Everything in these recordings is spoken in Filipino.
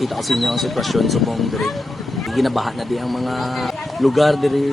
ipakita ko sa inyo ang sitwasyon sa buong diri. Ginabaha na di ang mga lugar diri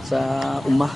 sa umma.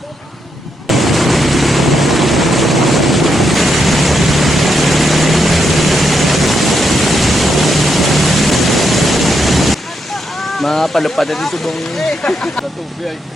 Mapalupad na di subong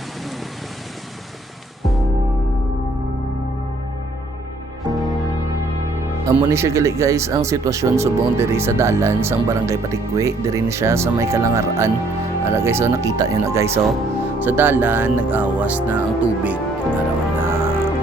Amo ni siya gali guys ang sitwasyon subong diri sa dalan sang barangay Patikwe diri ni siya sa may kalangaran. Ara guys so nakita niyo na guys so sa dalan nag-awas na ang tubig. Ara na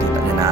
kita niyo na.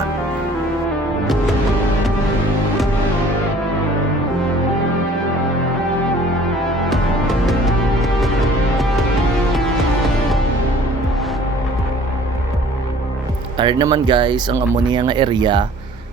Ara naman guys ang ammonia nga area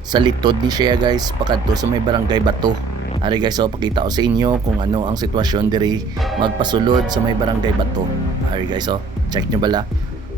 sa litod ni siya guys pakadto sa may barangay Bato. Ari guys so pakita ko sa inyo kung ano ang sitwasyon diri magpasulod sa may barangay Bato. Ari guys so check nyo bala.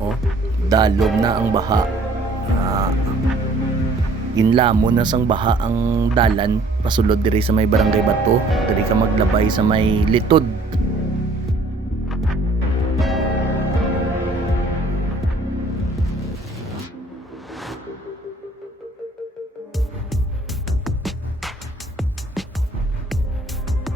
Oh, dalob na ang baha. Ah, ginlamo na sang baha ang dalan pasulod diri sa may barangay Bato. Diri ka maglabay sa may litod.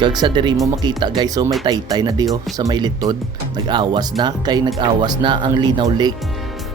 Kag sa diri mo makita guys so may taytay na diyo sa may litod. Nag-awas na kay nag-awas na ang Linaw Lake.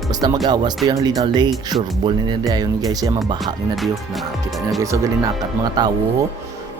Basta mag-awas to yung Linaw Lake. Sureball ni na dayon guys ya mabaha ni na diyo na kita niyo guys so galinakat mga tawo ho,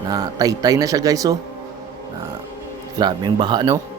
na taytay na siya guys so na grabe ang baha no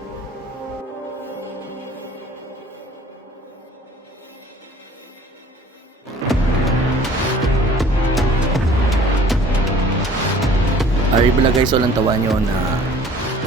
Ari guys so lang tawa nyo na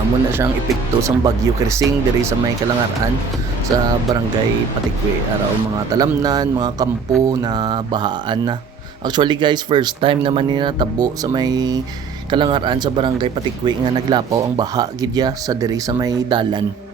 amo na siyang epekto sang bagyo krising diri sa may kalangaran sa barangay Patikwe. Araw mga talamnan mga kampo na bahaan na. Actually guys first time naman ni natabo sa may kalangaran sa barangay Patikwe nga naglapaw ang baha gidya sa diri sa may dalan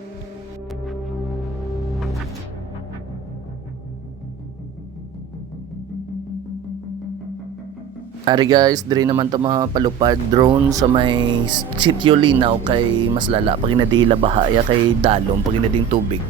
Ari guys, diri naman to mga palupad drone sa may sitio linaw kay mas lala pag inadila bahaya kay dalom pag inading tubig.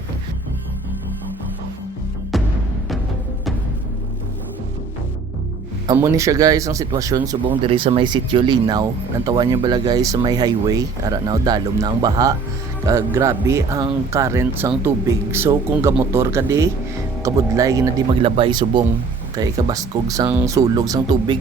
Amo ni siya guys ang sitwasyon subong diri sa may sitio linaw. Lantawan niyo bala guys sa may highway. Ara now dalom na ang baha. Kag grabe ang current sang tubig. So kung gamotor ka di, kabudlay na di maglabay subong kay kabaskog sang sulog sang tubig.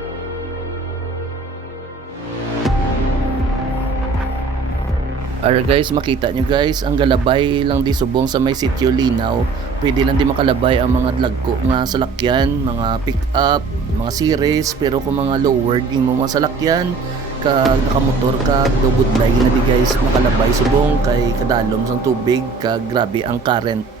Ara guys, makita nyo guys, ang galabay lang di subong sa may sitio linaw. Pwede lang di makalabay ang mga dlagko nga salakyan, mga pick up, mga series, pero kung mga lower din mo mga salakyan, kag nakamotor ka, dobudlay na di guys makalabay subong kay kadalom sang tubig, kag grabe ang current.